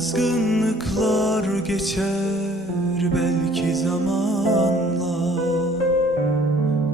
Kızgınlıklar geçer belki zamanla.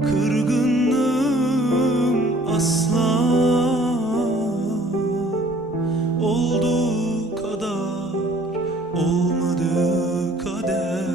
Kırgınlığım asla. Olduğu kadar olmadığı kader.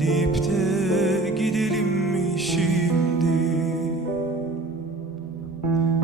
Deyip de gidelim mi şimdi?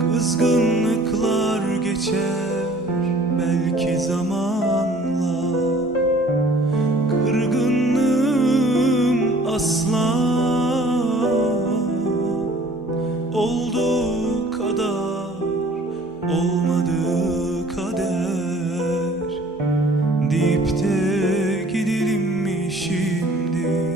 Kızgınlıklar geçer belki zamanla Kırgınlığım asla Olduğu kadar olmadığı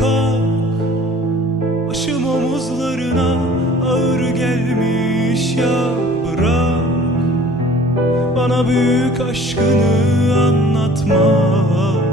Korkak Başım omuzlarına ağır gelmiş ya bırak. Bana büyük aşkını anlatma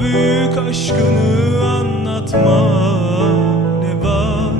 Büyük aşkını anlatma. Ne var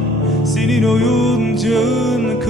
senin oyuncağın